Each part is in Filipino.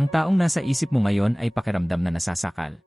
Ang taong nasa isip mo ngayon ay pakiramdam na nasasakal.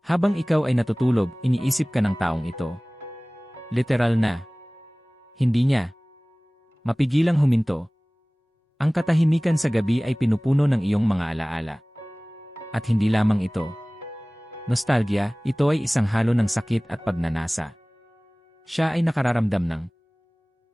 Habang ikaw ay natutulog, iniisip ka ng taong ito. Literal na. Hindi niya. Mapigilang huminto. Ang katahimikan sa gabi ay pinupuno ng iyong mga alaala. At hindi lamang ito. Nostalgia, ito ay isang halo ng sakit at pagnanasa. Siya ay nakararamdam ng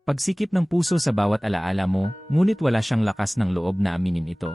pagsikip ng puso sa bawat alaala mo, ngunit wala siyang lakas ng loob na aminin ito.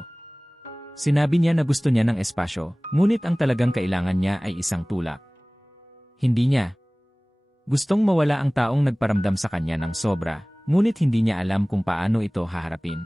Sinabi niya na gusto niya ng espasyo, ngunit ang talagang kailangan niya ay isang tulak. Hindi niya. Gustong mawala ang taong nagparamdam sa kanya ng sobra, ngunit hindi niya alam kung paano ito haharapin.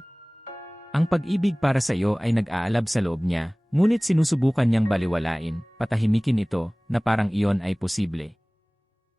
Ang pag-ibig para sa iyo ay nag-aalab sa loob niya, ngunit sinusubukan niyang baliwalain, patahimikin ito, na parang iyon ay posible.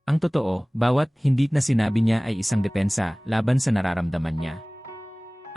Ang totoo, bawat hindi na sinabi niya ay isang depensa laban sa nararamdaman niya.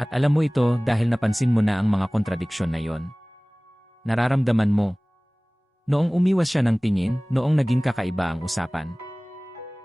At alam mo ito dahil napansin mo na ang mga kontradiksyon na iyon. Nararamdaman mo. Noong umiwas siya ng tingin, noong naging kakaiba ang usapan.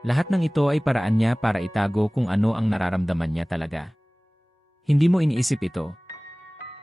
Lahat ng ito ay paraan niya para itago kung ano ang nararamdaman niya talaga. Hindi mo iniisip ito,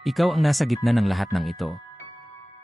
ikaw ang nasa gitna ng lahat ng ito.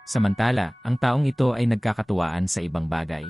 Samantala, ang taong ito ay nagkakatuwaan sa ibang bagay.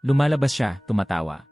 Lumalabas siya, tumatawa.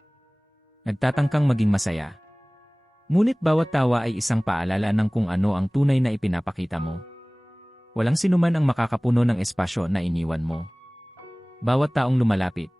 Nagtatangkang maging masaya. Ngunit bawat tawa ay isang paalala ng kung ano ang tunay na ipinapakita mo. Walang sinuman ang makakapuno ng espasyo na iniwan mo. Bawat taong lumalapit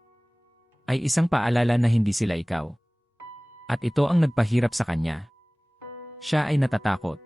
ay isang paalala na hindi sila ikaw. At ito ang nagpahirap sa kanya. Siya ay natatakot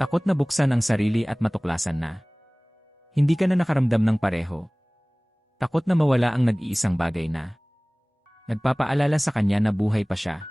Takot na buksan ang sarili at matuklasan na. Hindi ka na nakaramdam ng pareho. Takot na mawala ang nag-iisang bagay na. Nagpapaalala sa kanya na buhay pa siya.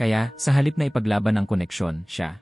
Kaya, sa halip na ipaglaban ang koneksyon, siya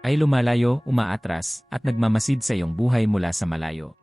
ay lumalayo, umaatras, at nagmamasid sa iyong buhay mula sa malayo.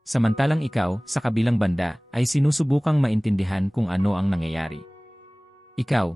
Samantalang ikaw, sa kabilang banda, ay sinusubukang maintindihan kung ano ang nangyayari. Ikaw,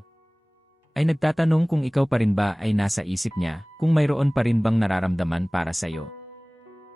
ay nagtatanong kung ikaw pa rin ba ay nasa isip niya, kung mayroon pa rin bang nararamdaman para sa iyo.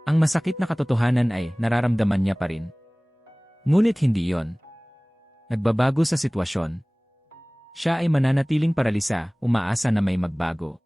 Ang masakit na katotohanan ay nararamdaman niya pa rin. Ngunit hindi yon. Nagbabago sa sitwasyon. Siya ay mananatiling paralisa, umaasa na may magbago.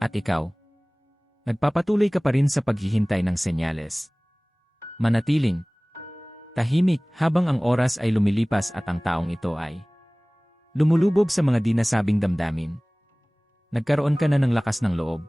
At ikaw? Nagpapatuloy ka pa rin sa paghihintay ng senyales. Manatiling. Tahimik habang ang oras ay lumilipas at ang taong ito ay Lumulubog sa mga dinasabing damdamin. Nagkaroon ka na ng lakas ng loob.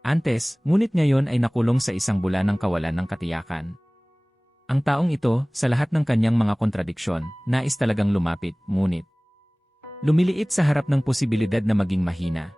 Antes, ngunit ngayon ay nakulong sa isang bulan ng kawalan ng katiyakan. Ang taong ito, sa lahat ng kanyang mga kontradiksyon, nais talagang lumapit, ngunit lumiliit sa harap ng posibilidad na maging mahina.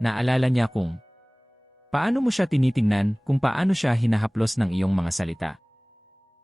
Naalala niya kung paano mo siya tinitingnan kung paano siya hinahaplos ng iyong mga salita.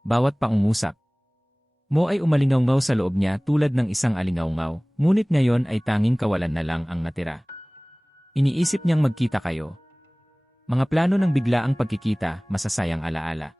Bawat paungusap, mo ay umalingaw sa loob niya tulad ng isang alingaw ngunit ngayon ay tanging kawalan na lang ang natira. Iniisip niyang magkita kayo. Mga plano ng bigla ang pagkikita, masasayang alaala.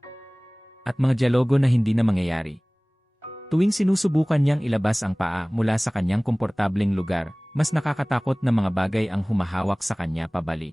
At mga dialogo na hindi na mangyayari. Tuwing sinusubukan niyang ilabas ang paa mula sa kanyang komportableng lugar, mas nakakatakot na mga bagay ang humahawak sa kanya pabalik.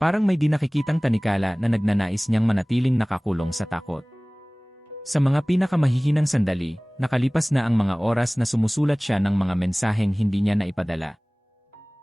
Parang may di nakikitang tanikala na nagnanais niyang manatiling nakakulong sa takot. Sa mga pinakamahihinang sandali, nakalipas na ang mga oras na sumusulat siya ng mga mensaheng hindi niya naipadala.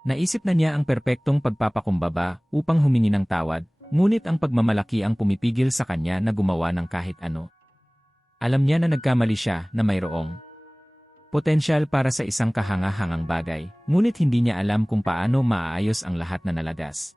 Naisip na niya ang perpektong pagpapakumbaba upang humingi ng tawad, ngunit ang pagmamalaki ang pumipigil sa kanya na gumawa ng kahit ano. Alam niya na nagkamali siya na mayroong potensyal para sa isang kahanga-hangang bagay, ngunit hindi niya alam kung paano maaayos ang lahat na nalagas.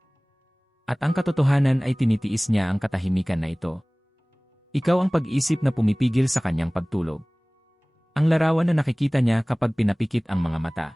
At ang katotohanan ay tinitiis niya ang katahimikan na ito. Ikaw ang pag-isip na pumipigil sa kanyang pagtulog. Ang larawan na nakikita niya kapag pinapikit ang mga mata.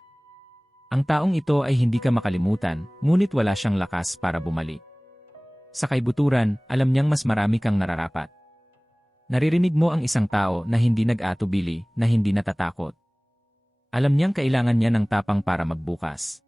Ang taong ito ay hindi ka makalimutan, ngunit wala siyang lakas para bumalik. Sa kaibuturan, alam niyang mas marami kang nararapat. Naririnig mo ang isang tao na hindi nag-atubili, na hindi natatakot. Alam niyang kailangan niya ng tapang para magbukas.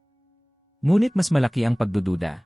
Ngunit mas malaki ang pagdududa.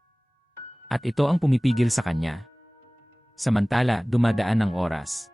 At ito ang pumipigil sa kanya. Samantala, dumadaan ang oras.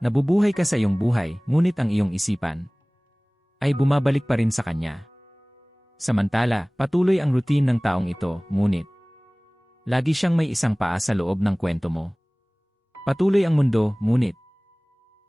Nabubuhay ka sa iyong buhay, ngunit ang iyong isipan ay bumabalik pa rin sa kanya. Samantala, patuloy ang routine ng taong ito, ngunit lagi siyang may isang paa sa loob ng kwento mo. Patuloy ang mundo, ngunit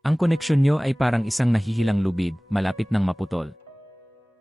ang koneksyon nyo ay parang isang nahihilang lubid, malapit ng maputol.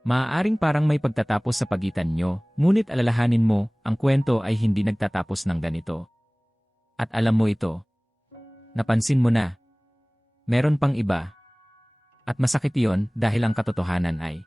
Maaaring parang may pagtatapos sa pagitan nyo, ngunit alalahanin mo, ang kwento ay hindi nagtatapos ng ganito. At alam mo ito. Napansin mo na. Meron pang iba. At masakit iyon dahil ang katotohanan ay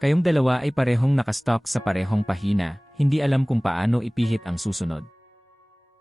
Kayong dalawa ay parehong nakastock sa parehong pahina, hindi alam kung paano ipihit ang susunod.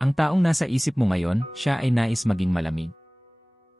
Ang taong nasa isip mo ngayon, siya ay nais maging malamig.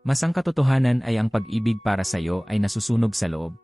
Mas ang katotohanan ay ang pag-ibig para sa iyo ay nasusunog sa loob.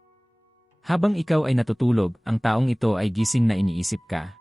Habang ikaw ay natutulog, ang taong ito ay gising na iniisip ka.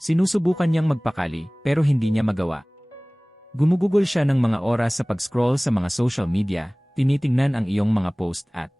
Sinusubukan niyang magpakali, pero hindi niya magawa. Gumugugol siya ng mga oras sa pag-scroll sa mga social media, tinitingnan ang iyong mga post at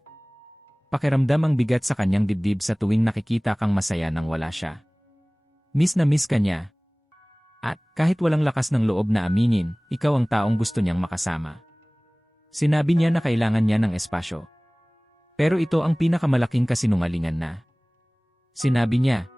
Pakiramdam ang bigat sa kanyang dibdib sa tuwing nakikita kang masaya nang wala siya. Miss na miss ka niya. At kahit walang lakas ng loob na aminin, ikaw ang taong gusto niyang makasama. Sinabi niya na kailangan niya ng espasyo. Pero ito ang pinakamalaking kasinungalingan na. Sinabi niya,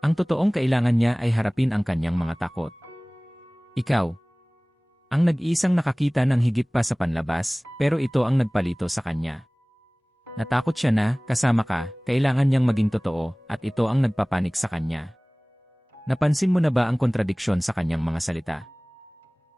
ang totoong kailangan niya ay harapin ang kanyang mga takot. Ikaw, ang nag-iisang nakakita ng higit pa sa panlabas, pero ito ang nagpalito sa kanya. Natakot siya na, kasama ka, kailangan niyang maging totoo, at ito ang nagpapanik sa kanya. Napansin mo na ba ang kontradiksyon sa kanyang mga salita?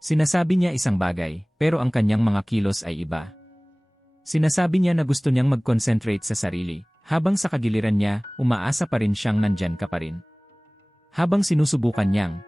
Sinasabi niya isang bagay, pero ang kanyang mga kilos ay iba. Sinasabi niya na gusto niyang mag-concentrate sa sarili, habang sa kagiliran niya, umaasa pa rin siyang nandyan ka pa rin. Habang sinusubukan niyang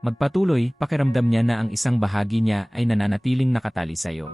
magpatuloy, pakiramdam niya na ang isang bahagi niya ay nananatiling nakatali sa iyo.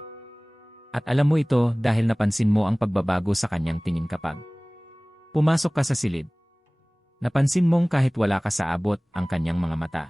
At alam mo ito dahil napansin mo ang pagbabago sa kanyang tingin kapag pumasok ka sa silid. Napansin mong kahit wala ka sa abot ang kanyang mga mata.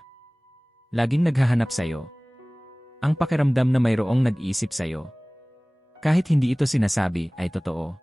Laging naghahanap sa iyo. Ang pakiramdam na mayroong nag-iisip sa iyo. Kahit hindi ito sinasabi ay totoo.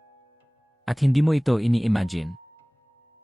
At hindi mo ito ini-imagine.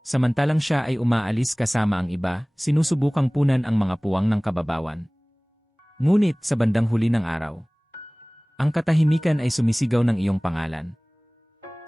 Samantalang siya ay umaalis kasama ang iba, sinusubukang punan ang mga puwang ng kababawan. Ngunit sa bandang huli ng araw, ang katahimikan ay sumisigaw ng iyong pangalan.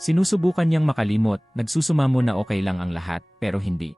Sinusubukan niyang makalimot, nagsusumamo na okay lang ang lahat, pero hindi.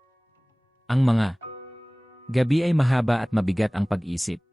Ang mga gabi ay mahaba at mabigat ang pag-isip.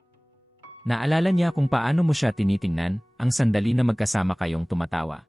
Naalala niya kung paano mo siya tinitingnan, ang sandali na magkasama kayong tumatawa.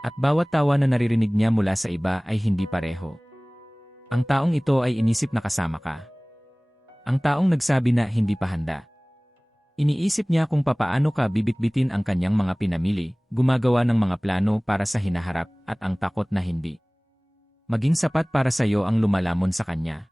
At bawat tawa na naririnig niya mula sa iba ay hindi pareho. Ang taong ito ay inisip na kasama ka. Ang taong nagsabi na hindi pa handa. Iniisip niya kung papaano ka bibitbitin ang kanyang mga pinamili, gumagawa ng mga plano para sa hinaharap at ang takot na hindi. Maging sapat para sa iyo ang lumalamon sa kanya.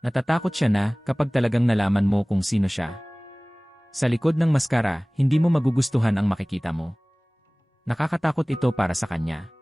Natatakot siya na kapag talagang nalaman mo kung sino siya. Sa likod ng maskara, hindi mo magugustuhan ang makikita mo. Nakakatakot ito para sa kanya.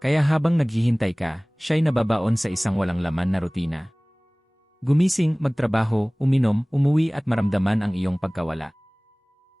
Kaya habang naghihintay ka, siya'y nababaon sa isang walang laman na rutina. Gumising, magtrabaho, uminom, umuwi at maramdaman ang iyong pagkawala.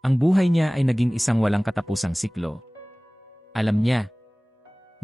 Ang buhay niya ay naging isang walang katapusang siklo. Alam niya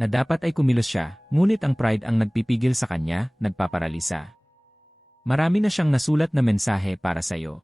na dapat ay kumilos siya, ngunit ang pride ang nagpipigil sa kanya, nagpaparalisa. Marami na siyang nasulat na mensahe para sa iyo.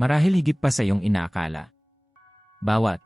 Marahil higit pa sa iyong inaakala. Bawat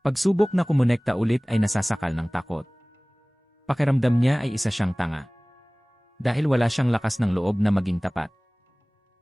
pagsubok na kumonekta ulit ay nasasakal ng takot. Pakiramdam niya ay isa siyang tanga dahil wala siyang lakas ng loob na maging tapat.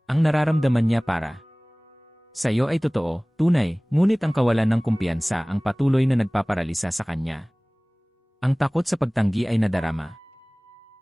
Ang nararamdaman niya para sa iyo ay totoo, tunay, ngunit ang kawalan ng kumpiyansa ang patuloy na nagpaparalisa sa kanya. Ang takot sa pagtanggi ay nadarama.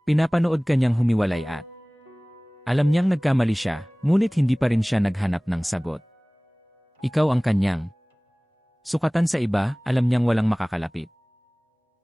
Pinapanood kanyang humiwalay at alam niyang nagkamali siya, ngunit hindi pa rin siya naghanap ng sagot. Ikaw ang kanyang. Sukatan sa iba, alam niyang walang makakalapit.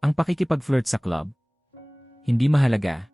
Ang pakikipag-flirt sa club. Hindi mahalaga,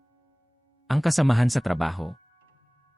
ang kasamahan sa trabaho.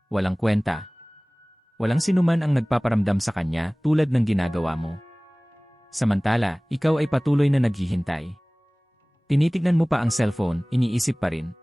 Walang kwenta. Walang sinuman ang nagpaparamdam sa kanya tulad ng ginagawa mo. Samantala, ikaw ay patuloy na naghihintay. Tinitignan mo pa ang cellphone, iniisip pa rin.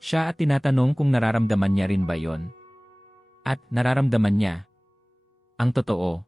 Siya at tinatanong kung nararamdaman niya rin ba yon. At nararamdaman niya. Ang totoo.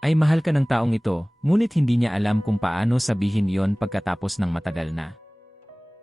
Ay mahal ka ng taong ito, ngunit hindi niya alam kung paano sabihin yon pagkatapos ng matagal na.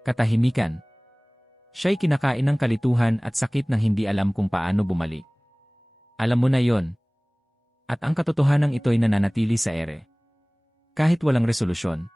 Katahimikan. Siya'y kinakain ng kalituhan at sakit ng hindi alam kung paano bumalik. Alam mo na yon. At ang katotohanan ito'y nananatili sa ere. Kahit walang resolusyon.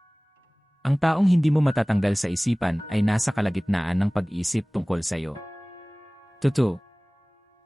Ang taong hindi mo matatanggal sa isipan ay nasa kalagitnaan ng pag-isip tungkol sa iyo. Totoo.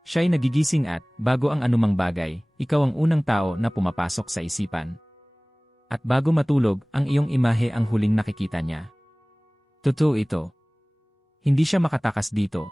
Siya'y nagigising at, bago ang anumang bagay, ikaw ang unang tao na pumapasok sa isipan. At bago matulog, ang iyong imahe ang huling nakikita niya. Totoo ito. Hindi siya makatakas dito.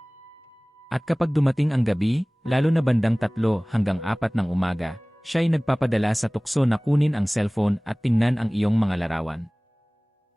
At kapag dumating ang gabi, lalo na bandang tatlo hanggang apat ng umaga, siya ay nagpapadala sa tukso na kunin ang cellphone at tingnan ang iyong mga larawan.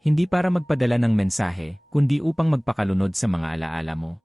Hindi para magpadala ng mensahe, kundi upang magpakalunod sa mga alaala mo.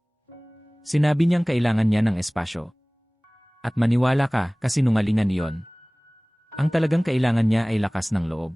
Sinabi niyang kailangan niya ng espasyo. At maniwala ka, kasi nungalingan iyon. Ang talagang kailangan niya ay lakas ng loob.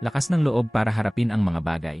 Lakas ng loob para harapin ang mga bagay.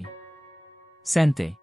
Sente.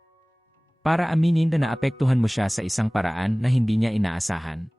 Para aminin na naapektuhan mo siya sa isang paraan na hindi niya inaasahan.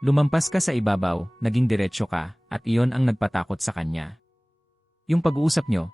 Lumampas ka sa ibabaw, naging diretsyo ka, at iyon ang nagpatakot sa kanya. Yung pag-uusap nyo,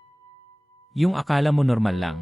yung akala mo normal lang.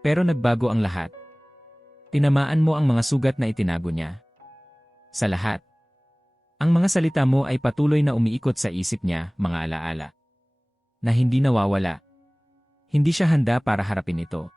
Pero nagbago ang lahat. Tinamaan mo ang mga sugat na itinago niya. Sa lahat. Ang mga salita mo ay patuloy na umiikot sa isip niya, mga alaala. Na hindi nawawala. Hindi siya handa para harapin ito.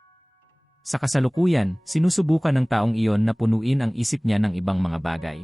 Sa kasalukuyan, sinusubukan ng taong iyon na punuin ang isip niya ng ibang mga bagay.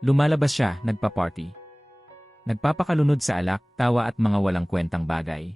Lumalabas siya, nagpa-party. Nagpapakalunod sa alak, tawa at mga walang kwentang bagay.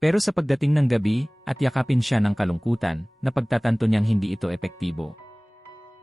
Pero sa pagdating ng gabi, at yakapin siya ng kalungkutan, na pagtatanto niyang hindi ito epektibo.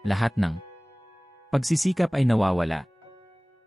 Lahat ng pagsisikap ay nawawala.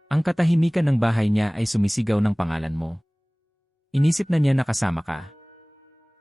Ang katahimikan ng bahay niya ay sumisigaw ng pangalan mo. Inisip na niya na kasama ka.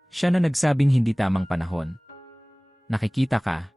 Siya na nagsabing hindi tamang panahon. Nakikita ka.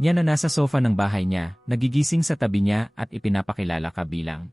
Niya na nasa sofa ng bahay niya, nagigising sa tabi niya at ipinapakilala ka bilang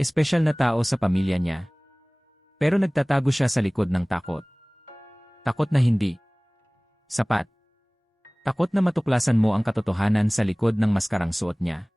espesyal na tao sa pamilya niya. Pero nagtatago siya sa likod ng takot. Takot na hindi. Sapat. Takot na matuklasan mo ang katotohanan sa likod ng maskarang suot niya.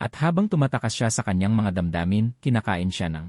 At habang tumatakas siya sa kanyang mga damdamin, kinakain siya ng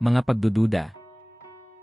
mga pagdududa.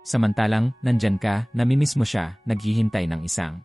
Samantalang, nandyan ka, namimiss mo siya, naghihintay ng isang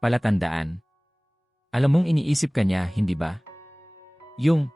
palatandaan. Alam mong iniisip ka niya, hindi ba? Yung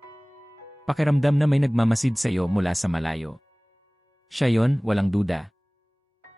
pakiramdam na may nagmamasid sa iyo mula sa malayo. Siya yon, walang duda.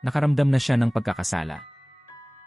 Nakaramdam na siya ng pagkakasala.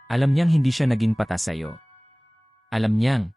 Alam niyang hindi siya naging pata sa'yo. Alam niyang.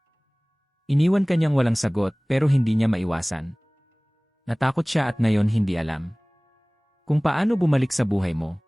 Iniwan ka niyang walang sagot pero hindi niya maiwasan. Natakot siya at ngayon hindi alam. Kung paano bumalik sa buhay mo.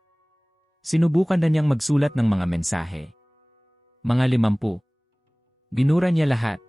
Sinubukan na niyang magsulat ng mga mensahe. Mga limampu. Binura niya lahat.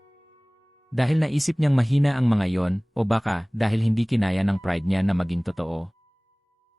Dahil naisip niyang mahina ang mga yon o baka dahil hindi kinaya ng pride niya na maging totoo.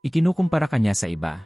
Ikinukumpara kanya sa iba.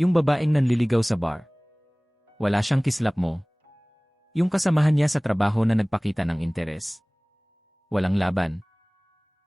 Yung babaeng nanliligaw sa bar. Wala siyang kislap mo. Yung kasamahan niya sa trabaho na nagpakita ng interes. Walang laban.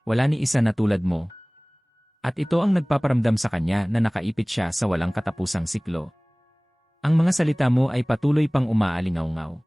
Wala ni isa na tulad mo. At ito ang nagpaparamdam sa kanya na nakaipit siya sa walang katapusang siklo. Ang mga salita mo ay patuloy pang umaalingaw-ngaw.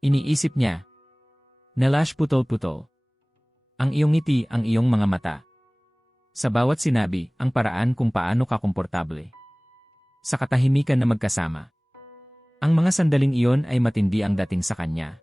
Iniisip niya. Nalash putol-putol. Ang iyong ngiti, ang iyong mga mata. Sa bawat sinabi, ang paraan kung paano ka komportable. Sa katahimikan na magkasama. Ang mga sandaling iyon ay matindi ang dating sa kanya.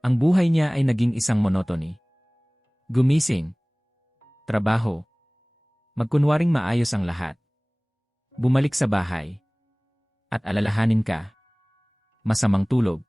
Ang buhay niya ay naging isang monotony. Gumising. Trabaho. Magkunwaring maayos ang lahat. Bumalik sa bahay. At alalahanin ka. Masamang tulog.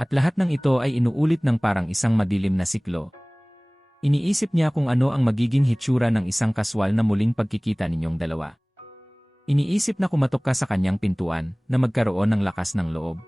At lahat ng ito ay inuulit ng parang isang madilim na siklo. Iniisip niya kung ano ang magiging hitsura ng isang kaswal na muling pagkikita ninyong dalawa. Iniisip na kumatok ka sa kanyang pintuan na magkaroon ng lakas ng loob.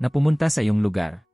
Na pumunta sa iyong lugar.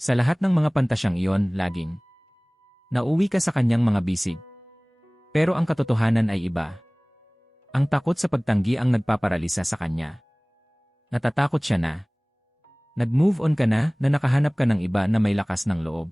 Sa lahat ng mga pantasyang iyon, laging. Nauwi ka sa kanyang mga bisig. Pero ang katotohanan ay iba. Ang takot sa pagtanggi ang nagpaparalisa sa kanya. Natatakot siya na. Nag-move on ka na na nakahanap ka ng iba na may lakas ng loob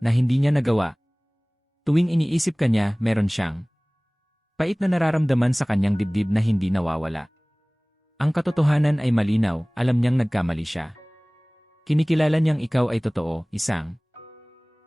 na hindi niya nagawa. Tuwing iniisip ka niya, meron siyang pait na nararamdaman sa kanyang dibdib na hindi nawawala. Ang katotohanan ay malinaw, alam niyang nagkamali siya. Kinikilala niyang ikaw ay totoo, isang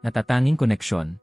natatanging koneksyon.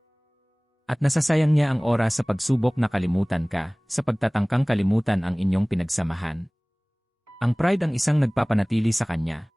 At nasasayang niya ang oras sa pagsubok na kalimutan ka, sa pagtatangkang kalimutan ang inyong pinagsamahan. Ang pride ang isang nagpapanatili sa kanya.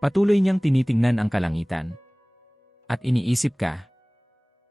Patuloy niyang tinitingnan ang kalangitan, at iniisip ka.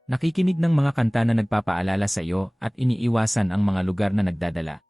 Nakikinig ng mga kanta na nagpapaalala sa iyo at iniiwasan ang mga lugar na nagdadala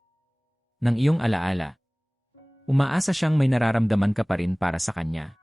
ng iyong alaala. Umaasa siyang may nararamdaman ka pa rin para sa kanya.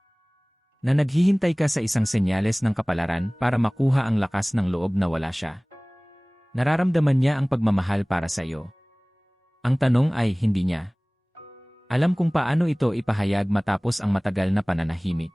Na naghihintay ka sa isang senyales ng kapalaran para makuha ang lakas ng loob na wala siya. Nararamdaman niya ang pagmamahal para sa iyo. Ang tanong ay hindi niya. Alam kung paano ito ipahayag matapos ang matagal na pananahimik.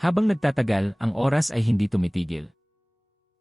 Habang nagtatagal, ang oras ay hindi tumitigil.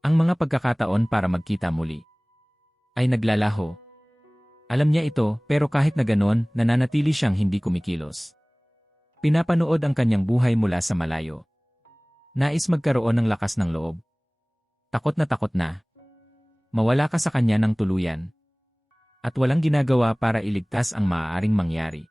Ang mga pagkakataon para magkita muli ay naglalaho. Alam niya ito pero kahit na ganon, nananatili siyang hindi kumikilos. Pinapanood ang kanyang buhay mula sa malayo. Nais magkaroon ng lakas ng loob. Takot na takot na. Mawala ka sa kanya ng tuluyan. At walang ginagawa para iligtas ang maaaring mangyari.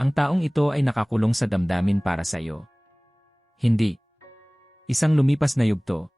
Ang taong ito ay nakakulong sa damdamin para sa iyo. Hindi. Isang lumipas na yugto.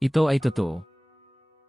Ito ay totoo.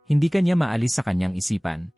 Hindi kanya maalis sa kanyang isipan.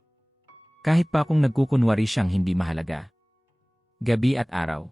Kahit pa kung nagkukunwari siyang hindi mahalaga. Gabi at araw.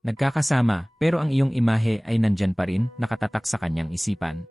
Nagkakasama pero ang iyong imahe ay nandyan pa rin nakatatak sa kanyang isipan.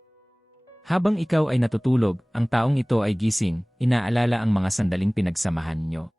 Habang ikaw ay natutulog, ang taong ito ay gising, inaalala ang mga sandaling pinagsamahan nyo.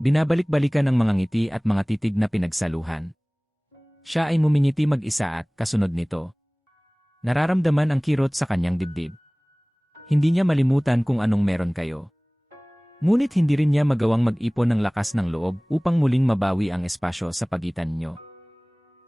Binabalik-balikan ang mga ngiti at mga titig na pinagsaluhan. Siya ay mumingiti mag-isa at, kasunod nito. Nararamdaman ang kirot sa kanyang dibdib. Hindi niya malimutan kung anong meron kayo. Ngunit hindi rin niya magawang mag-ipon ng lakas ng loob upang muling mabawi ang espasyo sa pagitan nyo.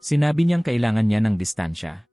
Sinabi niyang kailangan niya ng distansya.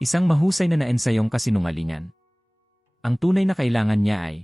Isang mahusay na naensayong kasinungalingan. Ang tunay na kailangan niya ay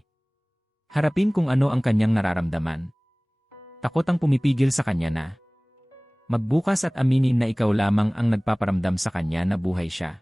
harapin kung ano ang kanyang nararamdaman Takot ang pumipigil sa kanya na magbukas at aminin na ikaw lamang ang nagpaparamdam sa kanya na buhay siya.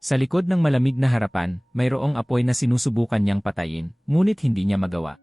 Sa likod ng malamig na harapan, mayroong apoy na sinusubukan niyang patayin, ngunit hindi niya magawa.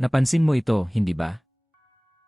Napansin mo ito, hindi ba?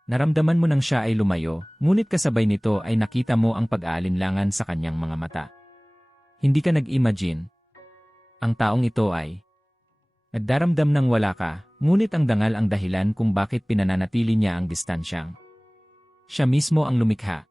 Naramdaman mo nang siya ay lumayo, ngunit kasabay nito ay nakita mo ang pag-aalinlangan sa kanyang mga mata. Hindi ka nag-imagine. Ang taong ito ay Nagdaramdam ng wala ka, ngunit ang dangal ang dahilan kung bakit pinananatili niya ang distansyang. Siya mismo ang lumikha.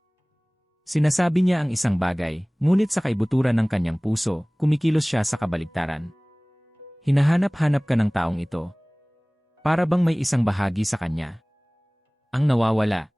Sinasabi niya ang isang bagay, ngunit sa kaibuturan ng kanyang puso, kumikilos siya sa kabaligtaran. Hinahanap-hanap ka ng taong ito. Para bang may isang bahagi sa kanya. Ang nawawala.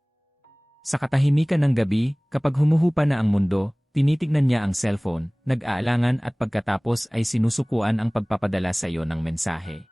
Sa katahimikan ng gabi, kapag humuhupa na ang mundo, Tinitignan niya ang cellphone, nag-aalangan at pagkatapos ay sinusukuan ang pagpapadala sa iyo ng mensahe.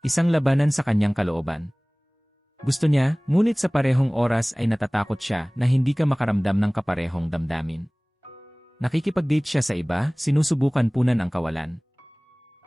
Isang labanan sa kanyang kalooban. Gusto niya, ngunit sa parehong oras ay natatakot siya na hindi ka makaramdam ng kaparehong damdamin. Nakikipag-date siya sa iba, sinusubukan punan ang kawalan.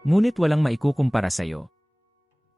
Ngunit walang maikukumpara sa iyo.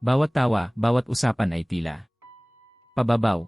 Bawat tawa, bawat usapan ay tila. Pababaw.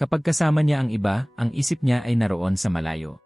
Kapag kasama niya ang iba, ang isip niya ay naroon sa malayo.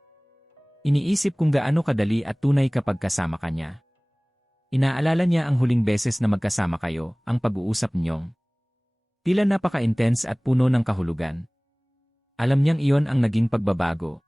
Iniisip kung gaano kadali at tunay kapag kasama ka niya. Inaalala niya ang huling beses na magkasama kayo, ang pag-uusap niyong. Tila napaka-intense at puno ng kahulugan. Alam niyang iyon ang naging pagbabago.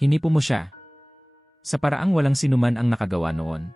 Hinipo mo siya. Sa paraang walang sinuman ang nakagawa noon.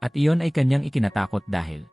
At iyon ay kanyang ikinatakot dahil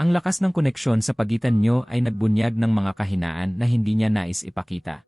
ang lakas ng koneksyon sa pagitan niyo ay nagbunyag ng mga kahinaan na hindi niya nais ipakita.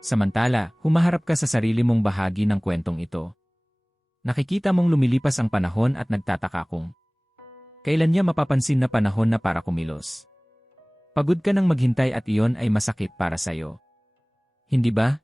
Samantala, humaharap ka sa sarili mong bahagi ng kwentong ito. Nakikita mong lumilipas ang panahon at nagtataka kung kailan niya mapapansin na panahon na para kumilos. Pagod ka ng maghintay at iyon ay masakit para sa'yo. Hindi ba?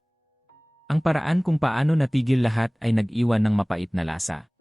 Ang paraan kung paano natigil lahat ay nag-iwan ng mapait na lasa.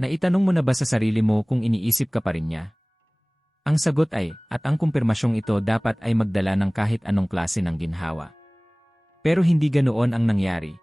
Naitanong mo na ba sa sarili mo kung iniisip ka pa rin niya? Ang sagot ay, at ang kumpirmasyong ito dapat ay magdala ng kahit anong klase ng ginhawa. Pero hindi ganoon ang nangyari.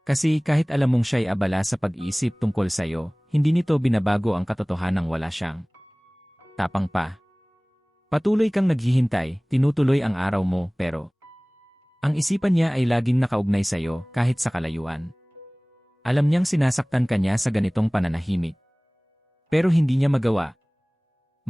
Kasi kahit alam mong siya'y abala sa pag-iisip tungkol sa'yo, hindi nito binabago ang katotohanang wala siyang. Tapang pa. Patuloy kang naghihintay, tinutuloy ang araw mo, pero ang isipan niya ay laging nakaugnay sa'yo kahit sa kalayuan. Alam niyang sinasaktan ka niya sa ganitong pananahimik. Pero hindi niya magawa.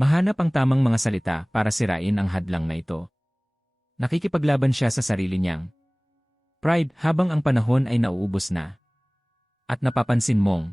Mahanap ang tamang mga salita para sirain ang hadlang na ito. Nakikipaglaban siya sa sarili niyang, Pride habang ang panahon ay nauubos na. At napapansin mong,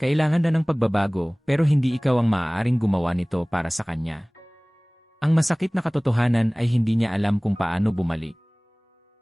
kailangan na ng pagbabago pero hindi ikaw ang maaaring gumawa nito para sa kanya. Ang masakit na katotohanan ay hindi niya alam kung paano bumalik.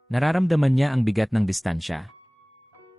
Nararamdaman niya ang bigat ng distansya.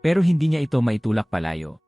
Pero hindi niya ito maitulak palayo.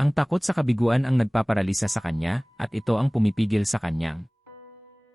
Ang takot sa kabiguan ang nagpaparalisa sa kanya at ito ang pumipigil sa kanyang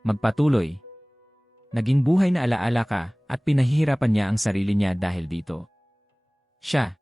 magpatuloy Naging buhay na alaala ka at pinahihirapan niya ang sarili niya dahil dito. Siya.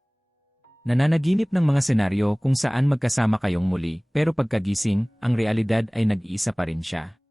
Nananaginip ng mga senaryo kung saan magkasama kayong muli pero pagkagising, ang realidad ay nag-iisa pa rin siya.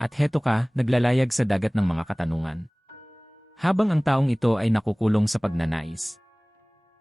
At heto ka, naglalayag sa dagat ng mga katanungan. Habang ang taong ito ay nakukulong sa pagnanais.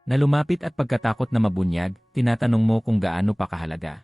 Na lumapit at pagkatakot na mabunyag, tinatanong mo kung gaano pa kahalaga.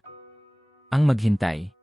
Ang maghintay.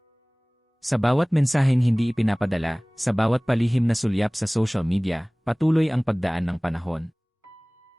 Sa bawat mensaheng hindi ipinapadala, sa bawat palihim na sulyap sa social media, patuloy ang pagdaan ng panahon.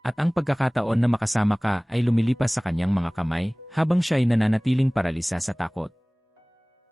At ang pagkakataon na makasama ka ay lumilipas sa kanyang mga kamay habang siya ay nananatiling paralisa sa takot.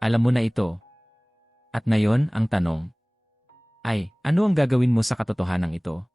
Alam mo na ito. At ngayon, ang tanong ay, ano ang gagawin mo sa katotohanan ito?